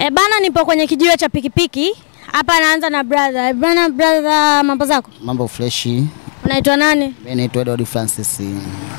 E bana, nipo kwenye kijiwe cha pikipiki hapa, naanza na brother. E bana, brother, mambo zako? Mambo freshi. Unaitwa nani? Mimi naitwa Edward Francis.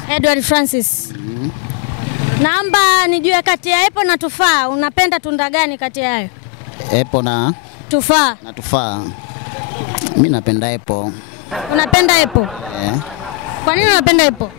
Edward Francis. Mm. Naomba nijue kati ya epo na tufaa, unapenda tunda gani kati ya hayo? Epo na Tufaa. na tufaa. Mimi napenda epo. Unapenda epo? Eh. Kwa nini unapenda epo?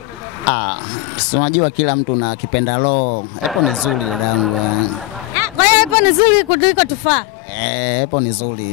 Ah, si unajua kila mtu na roho. Epo ni zuri dadangu. eh. Ah, Kwa hiyo epo ni nzuri kuliko tufaa. Eh, epo ni nzuri.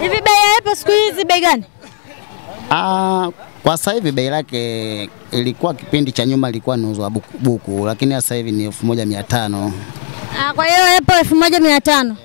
Hivi bei ya epo siku hizi bei gani? Ah, kwa sasa hivi bei lake ilikuwa kipindi cha nyuma ilikuwa inauzwa buku, buku lakini sasa hivi ni elfu moja mia tano. Ah, kwa hiyo epo elfu moja mia tano.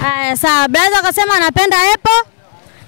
Haya, sawa. Brother akasema anapenda epo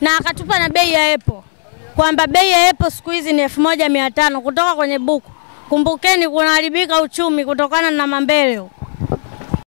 na akatupa na bei ya epo kwamba bei ya epo siku hizi ni elfu moja mia tano kutoka kwenye buku. Kumbukeni kunaharibika uchumi kutokana na mambele. huko.